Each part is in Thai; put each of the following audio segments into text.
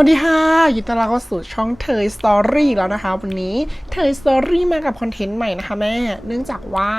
วัสดีค่ะยินดีต้อนรับเข้าสู่ช่องเทยสตอรี่แล้วนะคะ วันนี้เทยสตอรี่มากับคอนเทนต์ใหม่นะคะแม่ เนื่องจากว่า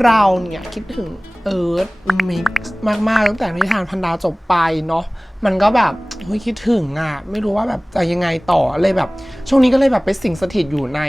เราเนี่ยคิดถึงเอิร์ธมิกซ์มาก ๆ ตั้งแต่นิทานพันดาวจบไปเนาะมันก็แบบเฮ้ยคิดถึงอะ ไม่รู้ว่าแบบจะยังไงต่อเลยแบบ ช่วงนี้ก็เลยแบบไปสิงสถิตอยู่ใน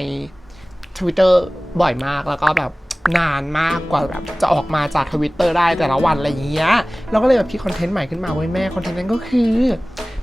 Twitter บ่อยมากแล้วก็แบบนานมากกว่าแบบจะออกมาจากทวิตเตอร์ได้แต่ละวันอะไรอย่างเงี้ยเราก็เลยแบบคิดคอนเทนต์ใหม่ขึ้นมาไว้แม่คอนเทนต์นั้นก็คือ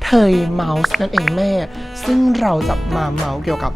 เทยเมาส์นั่นเองแม่ ซึ่งเราจะมาเมาส์เกี่ยวกับ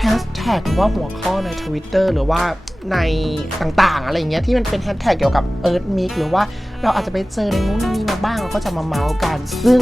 แฮชแท็กว่าหัวข้อในทวิตเตอร์หรือว่าในต่างๆ อะไรเงี้ยที่มันเป็นแฮชแท็กเกี่ยวกับเอิร์ธมิกหรือว่าเราอาจจะไปเจอในนู้นนี่มาบ้างเราก็จะมาเมาส์กัน ซึ่ง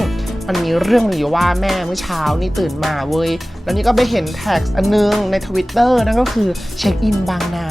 มันมีเรื่องอยู่ว่าแม่เมื่อเช้านี่ตื่นมาเว้ย แล้วนี่ก็ไปเห็นแท็กอันนึงในทวิตเตอร์นั่นก็คือเช็คอินบางนา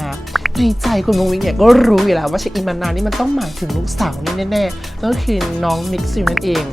ในใจคุณวงวิงเนี่ยก็รู้อยู่แล้วว่าเช็คอินบางนานี่มันต้องหมายถึงลูกสาวนี่แน่ๆนั่นก็คือน้องมิกซินั่นเอง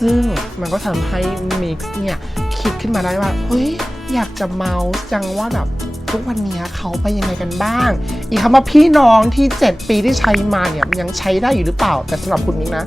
ซึ่งมันก็ทำให้มิกซ์เนี่ยคิดขึ้นมาได้ว่า เฮ้ย อยากจะเมาส์จังว่าแบบทุกวันนี้เขาไปยังไงกันบ้าง อีกคำว่าพี่น้องที่ 7 ปีที่ใช้มาเนี่ย ยังใช้ได้อยู่หรือเปล่า แต่สำหรับคุณมิกนะ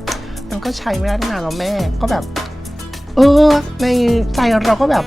มันก็ใช้ไม่ได้ตั้งนานแล้วแม่ ก็แบบ เออ ในใจเราก็แบบ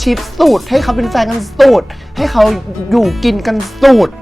ชิปสูตรให้เขาเป็นแฟนกันสูตรให้เขาอยู่กินกันสูตร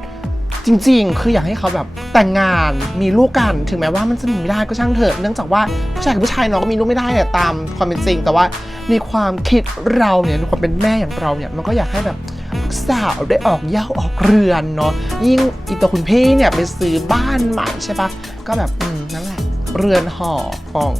จริงๆ คืออยากให้เขาแบบแต่งงานมีลูกกัน ถึงแม้ว่ามันจะมีไม่ได้ก็ช่างเถอะเนื่องจากว่าผู้ชายกับผู้ชายเนาะก็มีลูกไม่ได้เนี่ยตามความเป็นจริง แต่ว่าในความคิดเราเนี่ยในความเป็นแม่อย่างเราเนี่ยมันก็อยากให้แบบลูกสาวได้ออกเย้าออกเรือนเนาะยิ่งอีตัวคุณพี่เนี่ยไปซื้อบ้านใหม่ใช่ปะก็แบบอืมนั่นแหละเรือนหอของ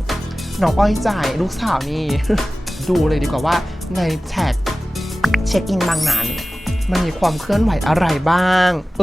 น้องอ้อยจ่ายลูกสาวนี่ ดูเลยดีกว่าว่าในแท็กเช็คอินบางนาเนี่ย มันมีความเคลื่อนไหวอะไรบ้าง เอ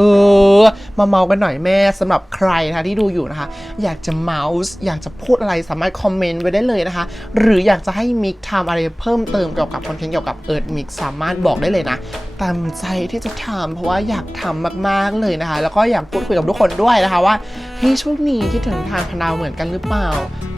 อ มาเมากันหน่อยแม่สำหรับใครนะคะที่ดูอยู่นะคะ อยากจะเมาส์อยากจะพูดอะไรสามารถคอมเมนต์ไว้ได้เลยนะคะ หรืออยากจะให้มิกทำอะไรเพิ่มเติมเกี่ยวกับคอนเทนต์เกี่ยวกับเอิร์ดมิกสามารถบอกได้เลยนะตามใจที่จะทำเพราะว่าอยากทำมากๆเลยนะคะ แล้วก็อยากพูดคุยกับทุกคนด้วยนะคะว่าเฮ้ยช่วงนี้คิดถึงทางพนาวเหมือนกันหรือเปล่า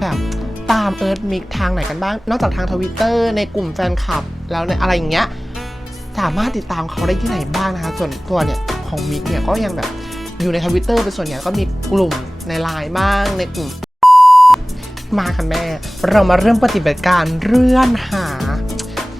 แบบตามเอิร์ธมิกทางไหนกันบ้าง นอกจากทางทวิตเตอร์ในกลุ่มแฟนคลับ แล้วในอะไรอย่างเงี้ย สามารถติดตามเขาได้ที่ไหนบ้างนะคะ ส่วนตัวเนี่ยของมิกเนี่ยก็ยังแบบอยู่ในทวิตเตอร์เป็นส่วนใหญ่ก็มีกลุ่มในไลน์บ้างในกลุ่ม มาค่ะแม่ เรามาเริ่มปฏิบัติการเลื่อนหา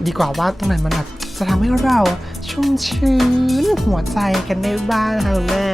ดีกว่าว่าตรงไหนมันแบบจะทำให้เราชุ่มชื้นหัวใจกันได้บ้างนะคะคุณแม่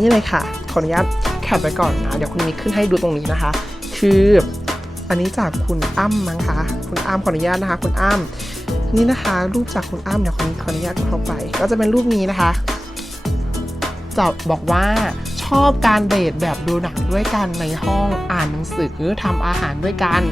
นี่เลยค่ะ ขออนุญาตแคปไปก่อนนะ เดี๋ยวคุณมิกขึ้นให้ดูตรงนี้นะคะ คืออันนี้จากคุณอ้ำมั้งคะ คุณอ้ำขออนุญาตนะคะ คุณอ้ำ นี่นะคะ รูปจากคุณอ้ำเดี๋ยวขอขออนุญาตเข้าไป ก็จะเป็นรูปนี้นะคะจะบอกว่าชอบการเดทแบบดูหนังด้วยกันในห้องอ่านหนังสือทำอาหารด้วยกัน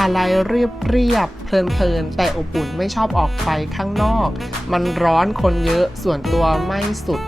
อะไรเรียบเรียบๆเพลินแต่อบอุ่นไม่ชอบออกไปข้างนอก มันร้อนคนเยอะส่วนตัวไม่สุด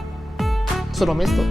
ส่วนตัวไม่สุด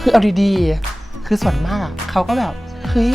คือเอาดีๆคือส่วนมากเขาก็แบบเฮ้ย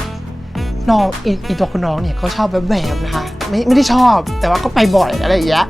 น้องอีอีตัวคุณน้องเนี่ยเขาชอบแบบแบบนะคะ ไม่ไม่ได้ชอบแต่ว่าก็ไปบ่อยอะไรอย่างเงี้ย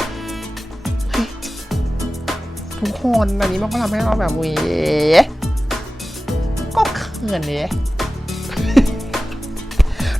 ทุกคนอันนี้มันก็ทำให้เราแบบเวยก็เขินเนี่ย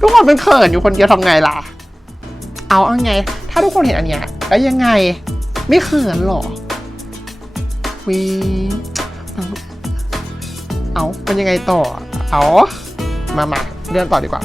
ทุกคนเป็นเขินอยู่คนเดียวทำไงล่ะ เอาเอาไง ถ้าทุกคนเห็นอันเนี้ยแล้วยังไงไม่เขินหรอวีเอาเป็นยังไงต่อ เอามามาเรื่องต่อดีกว่า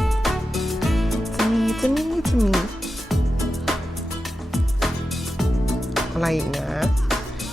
อะไรอีกนะ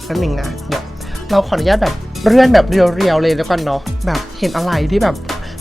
แป๊บหนึ่งนะเดี๋ยวเราขออนุญาตแบบเลื่อนแบบเรียวๆเลยแล้วกันเนาะแบบเห็นอะไรที่แบบ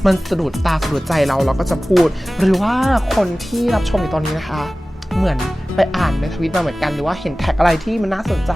มันสะดุดตาสะดุดใจเราเราก็จะพูด หรือว่าคนที่รับชมอยู่ตอนนี้นะคะ เหมือนไปอ่านในทวิตมาเหมือนกันหรือว่าเห็นแท็กอะไรที่มันน่าสนใจ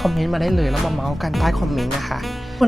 คอมเมนต์มาได้เลยแล้วมาเมาส์กันใต้คอมเมนต์นะคะ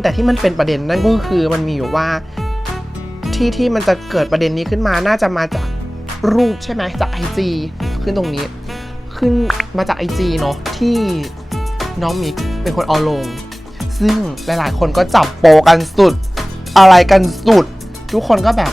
แต่ที่มันเป็นประเด็นนั่นก็คือมันมีอยู่ว่าที่ที่มันจะเกิดประเด็นนี้ขึ้นมาน่าจะมาจากรูปใช่ไหมจาก IG ขึ้นตรงนี้ ขึ้นมาจาก IG เนาะที่น้องมิกเป็นคนเอาลง ซึ่งหลายๆ คนก็จับโปกันสุด อะไรกันสุด ทุกคนก็แบบ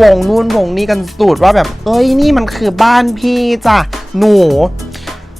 วงนู่นวงนี้กันสุดว่าแบบ เอ้ยนี่มันคือบ้านพี่จ้ะหนู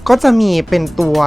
ก็จะมีเป็นตัว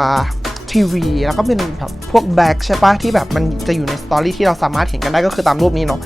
ทีวีแล้วก็เป็นแบบพวกแบ็กใช่ปะที่แบบมันจะอยู่ในสตอรี่ที่เราสามารถเห็นกันได้ก็คือตามรูปนี้เนาะ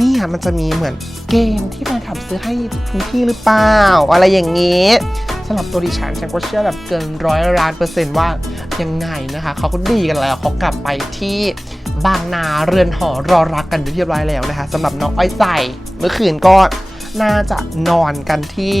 นี่มันจะมีเหมือนเกมที่แฟนคลับซื้อให้ทุกที่หรือเปล่า อะไรอย่างนี้ สำหรับตัวดิฉันฉันก็เชื่อแบบเกินร้อยล้านเปอร์เซนต์ว่ายังไงนะคะเขาก็ดีกันแล้วเขากลับไปที่บางนาเรือนหอรอรักกันเรียบร้อยแล้วนะคะสำหรับน้องอ้อยใจเมื่อคืนก็น่าจะนอนกันที่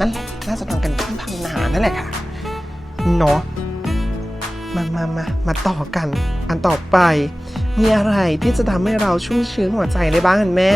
นั่นแหละน่าจะนอนกันที่พังนานั่นแหละค่ะเนาะมามามามาต่อกัน อันต่อไป มีอะไรที่จะทำให้เราชุ่มชื้นหัวใจได้บ้างกันแม่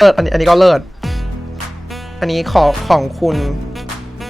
เลิศอันนี้อันนี้ก็เลิศ อันนี้ขอของคุณ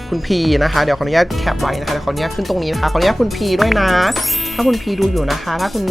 คุณพีนะคะ เดี๋ยวขออนุญาตแคปไว้นะคะเดี๋ยวขออนุญาตขึ้นตรงนี้นะคะขออนุญาตคุณพีด้วยนะ ถ้าคุณพีดูอยู่นะคะ ถ้าคุณ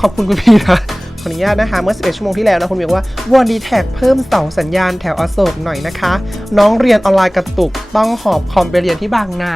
ขอบคุณคุณพีนะขออนุญาตนะคะเมื่อ 11 ชั่วโมงที่แล้วนะคุณบอกว่าวอนดีแท็กเพิ่มเสาสัญญาณแถวอโศกหน่อยนะคะ น้องเรียนออนไลน์กระตุกต้องหอบคอมไปเรียนที่บางนา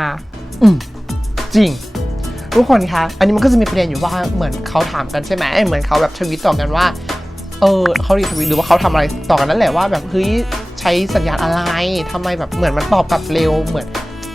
อืมจริง ทุกคนคะ อันนี้มันก็จะมีประเด็นอยู่ว่าเหมือนเขาถามกันใช่ไหมเหมือนเขาแบบทวิตต่อกันว่า เออเขารีทวิตหรือว่าเขาทำอะไรต่อกันนั่นแหละว่าแบบเฮ้ยใช้สัญญาณอะไรทำไมแบบเหมือนมันตอบกลับเร็วเหมือน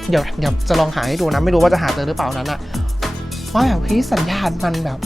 เดี๋ยวเดี๋ยวจะลองหาให้ดูนะไม่รู้ว่าจะหาเจอหรือเปล่านั้นอะว่าแบบเฮ้ยสัญญาณมันแบบ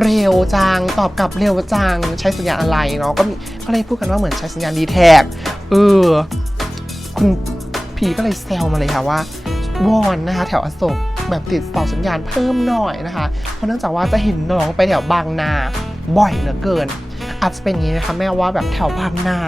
เร็วจังตอบกลับเร็วจังใช้สัญญาณอะไรเนาะก็มีก็เลยพูดกันว่าเหมือนใช้สัญญาณดีแท็กเออคุณพีก็เลยแซวมาเลยค่ะว่าวอนนะคะแถวอโศกแบบติดต่อสัญญาณเพิ่มหน่อยนะคะ เพราะเนื่องจากว่าจะเห็นน้องไปแถวบางนาบ่อยเหลือเกิน อาจจะเป็นอย่างนี้นะคะแม่ว่าแบบแถวบางนา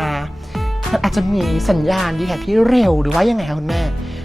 มันอาจจะมีสัญญาณดีแท็กที่เร็วหรือว่ายังไงคะคุณแม่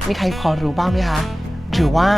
มีใครพอรู้บ้างไหมคะหรือว่า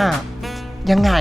ยังไง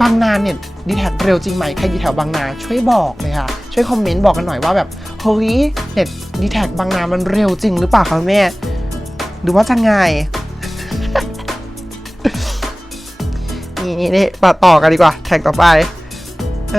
บางนาเนี่ยดีแท็กเร็วจริงไหมใครดีแถวบางนาช่วยบอกเลยค่ะช่วยคอมเมนต์บอกกันหน่อยว่าแบบเฮ้ยเน็ตดีแท็กบางนามันเร็วจริงหรือเปล่าคะแม่หรือว่าจะไงนี่นี่นี่มาต่อกันดีกว่า แท็กต่อไป เอ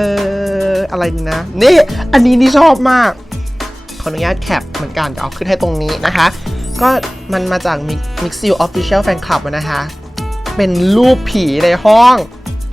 อ อะไรดีนะ นี่ อันนี้นี่ชอบมาก ขออนุญาตแคปเหมือนกันเดี๋ยวเอาขึ้นให้ตรงนี้นะคะ ก็มันมาจาก Mix i l Official Fan Club นะคะ เป็นรูปผีในห้อง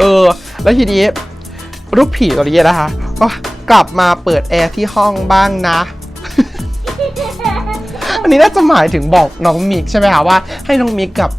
เออ แล้วทีนี้ รูปผีตัวนี้นะคะก็กลับมาเปิดแอร์ที่ห้องบ้างนะอันนี้น่าจะหมายถึงบอกน้องมิกใช่ไหมคะว่าให้น้องมิกกับ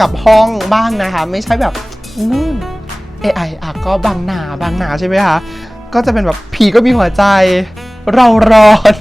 กับห้องบ้างนะคะ ไม่ใช่แบบนู่น AI อะก็บางนาบางนาใช่ไหมคะ ก็จะเป็นแบบผีก็มีหัวใจ เราร้อน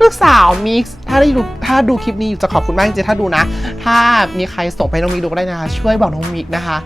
ลูกสาวมิกซ์ถ้าได้ดูถ้าดูคลิปนี้อยู่จะขอบคุณมากจริงๆถ้าดูนะ ถ้ามีใครส่งไปน้องมิกดูก็ได้นะคะ ช่วยบอกน้องมิกนะคะ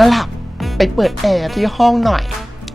กลับไปเปิดแอร์ที่ห้องหน่อย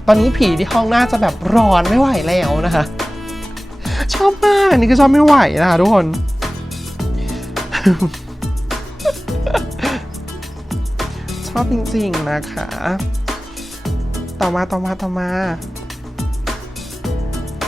ตอนนี้ผีที่ห้องน่าจะแบบร้อนไม่ไหวแล้วนะคะ ชอบมากอันนี้ก็ชอบไม่ไหวนะคะทุกคนชอบจริงๆนะคะ ต่อมาต่อมาต่อมา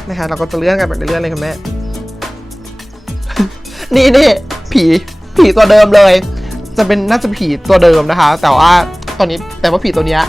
นะคะเราก็จะเลื่อนกันไปเรื่อยๆเลยค่ะแม่ นี่นี่ผีผีตัวเดิมเลย จะเป็นน่าจะผีตัวเดิมนะคะ แต่ว่าตอนนี้แต่ว่าผีตัวเนี้ย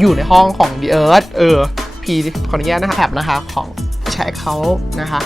อยู่ในห้องของ The Earth เออผีขออนุญาตนะคะแท็บนะคะของใช้เขานะคะ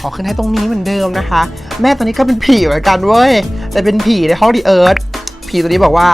ขอขึ้นให้ตรงนี้เหมือนเดิมนะคะ แม่ตอนนี้ก็เป็นผีเหมือนกันเว้ยแต่เป็นผีในห้อง The Earth ผีตัวนี้บอกว่า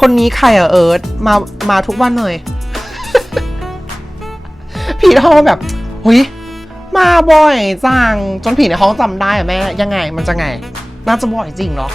คนนี้ใครอะเอิร์ธมามาทุกวันเลย ผีในห้องแบบหุยมาบ่อยจังจนผีในห้องจำได้อะแม่ ยังไงมันจะไง น่าจะบ่อยจริงเนาะ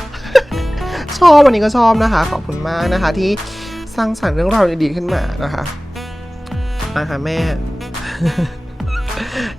ชอบวันนี้ก็ชอบนะคะ ขอบคุณมากนะคะ ที่สร้างสรรค์เรื่องราวดีๆขึ้นมานะคะมาค่ะแม่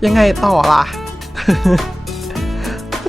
ยังไงต่อล่ะ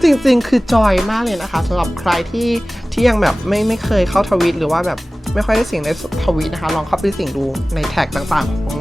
จริงๆ คือจอยมากเลยนะคะสำหรับใครที่ที่ยังแบบไม่ไม่เคยเข้าทวิตหรือว่าแบบไม่ค่อยได้สิ่งในทวิตนะคะ ลองเข้าไปสิ่งดูในแท็กต่างๆของ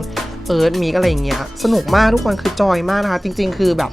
เอิร์ธมีอะไรอย่างเงี้ยสนุกมากทุกคนคือจอยมากนะคะ จริง ๆ คือแบบ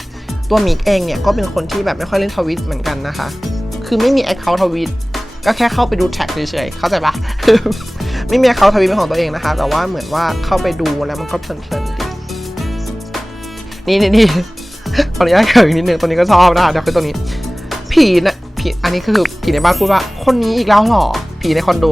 ตัวมิกเองเนี่ยก็เป็นคนที่แบบไม่ค่อยเล่นทวิตเหมือนกันนะคะ คือไม่มีแอคเคาท์ทวิตก็แค่เข้าไปดูแท็กเฉยๆเข้าใจปะไม่มีแอคเคาท์ทวิตเป็นของตัวเองนะคะ แต่ว่าเหมือนว่าเข้าไปดูแล้วมันก็เพลินๆดีนี่นี่นี่ขออนุญาตเกิดอีกนิดนึงตัวนี้ก็ชอบนะคะเดี๋ยวคือตัวนี้ ผีนะผีอันนี้คือผีในบ้านพูดว่า คนนี้อีกแล้วหรอผีในคอนโด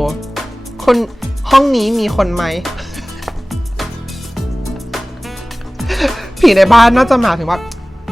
คนห้องนี้มีคนไหม ผีในบ้านน่าจะหมายถึงว่า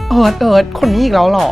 เอิร์ดเอิร์ดคนนี้อีกแล้วหรอ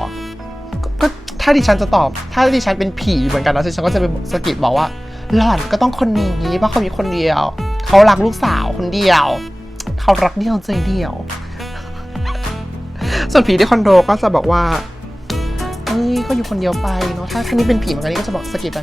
ก็ถ้าดิฉันจะตอบ ถ้าดิฉันเป็นผีเหมือนกันนะดิฉันก็จะไปสกิดบอกว่าหล่อนก็ต้องคนนี้เพราะเขามีคนเดียว เขารักลูกสาวคนเดียว เขารักเดียวใจเดียว ส่วนผีที่คอนโดก็จะบอกว่าเอ้ยก็อยู่คนเดียวไปเนาะถ้าท่านี้เป็นผีเหมือนกันนี่ก็จะบอกสกิดไป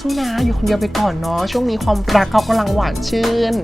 สู้ๆนะอยู่คนเดียวไปก่อนเนาะช่วงนี้ความรักเขากำลังหวานชื่น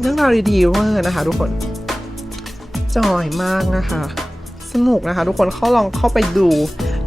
เรื่องราวดีๆเวอร์นะคะ ทุกคนจอยมากนะคะ สนุกนะคะ ทุกคนเข้าลองเข้าไปดู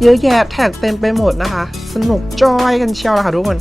เยอะแยะแท็กเต็มไปหมดนะคะ สนุกจอยกันเชียวละค่ะทุกคน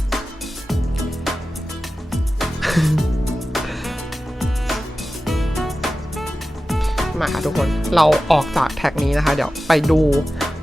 มาค่ะทุกคนเราออกจากแท็กนี้นะคะ เดี๋ยวไปดู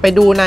ไปดูใน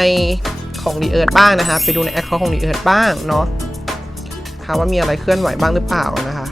ของดีเอิร์ดบ้างนะคะ ไปดูในแอคเคาท์ของดีเอิร์ดบ้างเนาะค่ะว่ามีอะไรเคลื่อนไหวบ้างหรือเปล่านะคะ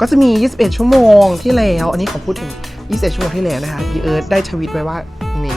ก็จะมี 21 ชั่วโมงที่แล้ว อันนี้ขอพูดถึง 21 ชั่วโมงที่แล้วนะคะดีเอิร์ได้ทวิตไว้ว่านี่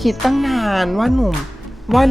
คิดตั้งนานว่าหนุ่มว่า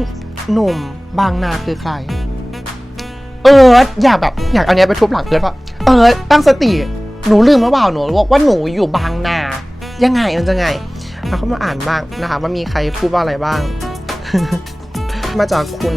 หนุ่มบางนาคือใคร เอิร์ธอยากแบบอยากเอาเนี้ยไปทุบหลังเอิร์ธว่าเอิร์ธตั้งสติหนูลืมหรือเปล่าหนูบอกว่าหนูอยู่บางนา ยังไงมันจะไงเราก็มาอ่านบ้างนะคะว่ามีใครพูดว่าอะไรบ้าง มาจากคุณ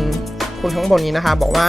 คุณข้างบนนี้นะคะ บอกว่า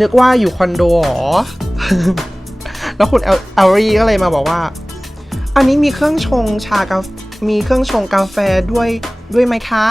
นึกว่าอยู่คอนโดหรอ แล้วคุณเอลลรี่ก็เลยมาบอกว่า อันนี้มีเครื่องชงชากามีเครื่องชงกาแฟด้วยด้วยไหมคะ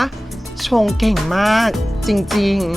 ชงเก่งมากจริง ๆ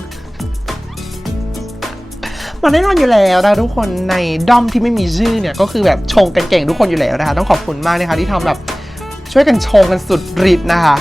มันแน่นอนอยู่แล้วนะทุกคนในด้อมที่ไม่มีชื่อเนี่ย ก็คือแบบชงกันเก่งทุกคนอยู่แล้วนะคะ ต้องขอบคุณมากนะคะที่ทำแบบช่วยกันชงกันสุดฤทธิ์นะคะ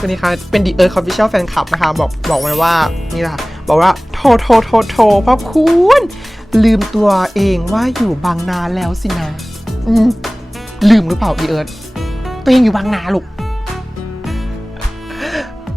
วันนี้ค่ะเป็น The Earth Official Fan Club นะคะ บอกบอกไว้ว่านี่แหละบอกว่า ทรโทรโทรโทรพ่อคุณลืมตัวเองว่าอยู่บางนาแล้วสินะอืมลืมหรือเปล่า The Earth ตัวเองอยู่บางนาลูก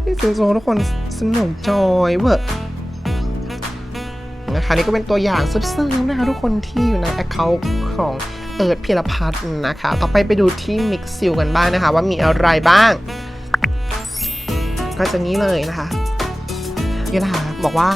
นี่สูงๆทุกคนสนุกจอยเวอร์นะคะนี่ก็เป็นตัวอย่างซึ้งๆนะคะ ทุกคนที่อยู่ใน Account ของเอิร์ธพีรพัฒน์นะคะ ต่อไปไปดูที่ Mix s i l กันบ้างนะคะ ว่ามีอะไรบ้าง ก็จะนี้เลยนะคะนี่นะคะบอกว่า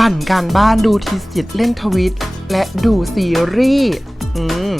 ปั่นการบ้านดูทีสิทธ์เล่นทวิต และดูซีรีส์อืม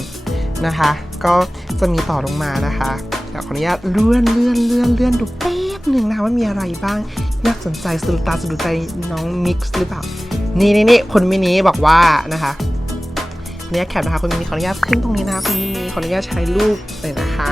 นะคะ ก็จะมีต่อลงมานะคะเดี๋ยวขออนุญาตเลื่อนเลื่อนเลื่อนเลื่อนดูแป๊บหนึ่งนะคะว่ามีอะไรบ้างน่าสนใจสุดตาสะดุดใจน้องมิกซ์หรือเปล่า นี่นี่นี่คนมินีบอกว่านะคะเนี่ยแคปนะคะคุณมินีขออนุญาตขึ้นตรงนี้นะคะคุณมินีขออนุญาตใช้รูปเลยนะคะ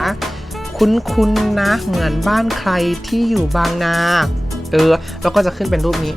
คุ้นๆนะเหมือนบ้านใครที่อยู่บางนา เออ แล้วก็จะขึ้นเป็นรูปนี้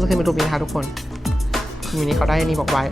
ก็จะขึ้นเป็นรูปนี้นะคะทุกคนคุณมินี่เขาได้นนี้บอกไว้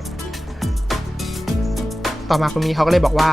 ต่อมาคุณมินี่เขาก็เลยบอกว่า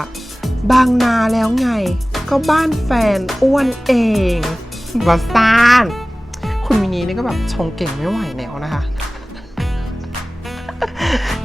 บางนาแล้วไง ก็บ้านแฟนอ้วนเองบาซานคุณมินี่นี่ก็แบบชงเก่งไม่ไหวแล้วนะคะ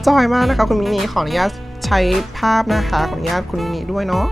จอยมากนะคะคุณมินี่ขออนุญาตใช้ภาพนะคะ ขออนุญาตคุณมินี่ด้วยเนาะ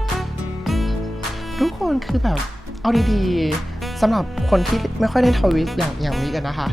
ทุกคนคือแบบเอาดีๆสำหรับคนที่ไม่ค่อยได้ทวิตอย่างอย่างมิกันนะคะ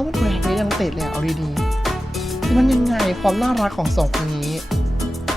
เขาไม่ดูแลนี้ยังติดเลยเอาดีๆมันยังไงความน่ารักของสองคนนี้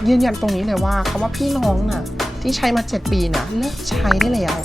ยืนยันตรงนี้เลยว่าคำว่าพี่น้องน่ะ ที่ใช้มา 7 ปีน่ะเลิกใช้ได้แล้ว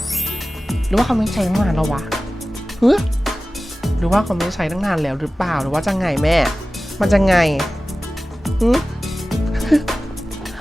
หรือว่าเขาไม่ใช้ตั้งนานแล้ววะเฮ้หรือว่าเขาไม่ใช้ตั้งนานแล้วหรือเปล่าหรือว่าจะไงแม่ มันจะไงหื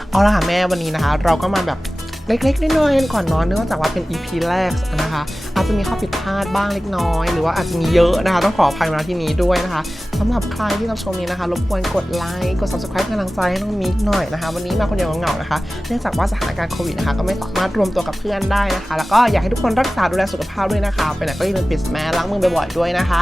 เอาละค่ะแม่วันนี้นะคะ เราก็มาแบบเล็กๆน้อยๆกันก่อนเนอนเนื่องจากว่าเป็น EP แรกนะคะ จะมีข้อผิดพลาดบ้างเล็กน้อย หรือว่าอาจจะมีเยอะนะคะ ต้องขออภัยมาที่นี้ด้วยนะคะสำหรับใครที่รับชมนี้นะคะรบกวนกดไลค์กด subscribe เป็นกำลังใจให้น้องมิกหน่อยนะคะ วันนี้มาคนเดียวเหงาๆนะคะ เนื่องจากว่าสถานการณ์โควิดนะคะก็ไม่สามารถรวมตัวกับเพื่อนได้นะคะ แล้วก็อยากให้ทุกคนรักษาดูแลสุขภาพด้วยนะคะไปไหนก็อย่าลืมปิดแมสล้างมือบ่อยๆด้วยนะคะ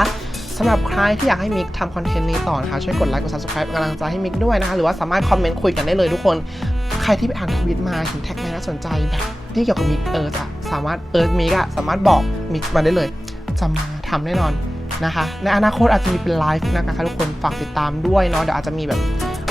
สำหรับใครที่อยากให้มิกทำคอนเทนต์นี้ต่อนะคะ ช่วยกดไลค์กด subscribe เป็นกำลังใจให้มิกด้วยนะคะ หรือว่าสามารถคอมเมนต์คุยกันได้เลยทุกคน ใครที่ไปอ่านทวิตมาเห็นแท็กไหนน่าสนใจแบบ ที่เกี่ยวกับมิกเอิร์ธอะสามารถเอิร์ธมิกอะสามารถบอกมิกมาได้เลย จะมาทำแน่นอนนะคะ ในอนาคตอาจจะมีเป็นไลฟ์นะคะทุกคนฝากติดตามด้วยเนาะเดี๋ยวอาจจะมีแบบ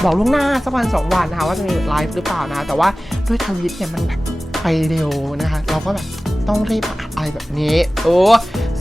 บอกล่วงหน้าสักวันสองวันนะคะว่าจะมีไลฟ์หรือเปล่านะะแต่ว่าด้วยทวิตเนี่ยมันแบบไปเร็วนะคะ เราก็แบบต้องรีบอัดอะไรแบบนี้ โอ้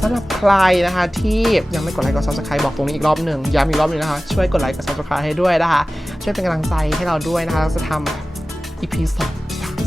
สำหรับใครนะคะที่ยังไม่กดไลค์กด subscribe บอกตรงนี้อีกรอบหนึ่งย้ำอีกรอบหนึงนะคะ ช่วยกดไลค์กด subscribe ให้ด้วยนะคะ ช่วยเป็นกำลังใจให้เราด้วยนะคะเราจะทำ EP 2 3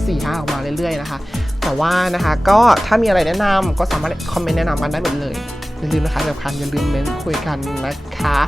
4 5ออกมาเรื่อยๆนะคะ แต่ว่านะคะก็ถ้ามีอะไรแนะนำก็สามารถคอมเมนต์แนะนำกันได้หมดเลยอย่าลืมนะคะสำคันอย่าลืมเมนคุยกันนะคะ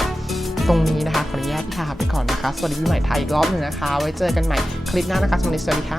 ตรงนี้นะคะขออนุญาตลาไปก่อนนะคะ สวัสดีปีใหม่ไทยอีกรอบหนึ่งนะคะ ไว้เจอกันใหม่คลิปหน้านะคะสวัสดีสวัสดีค่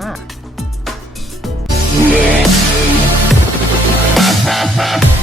ะ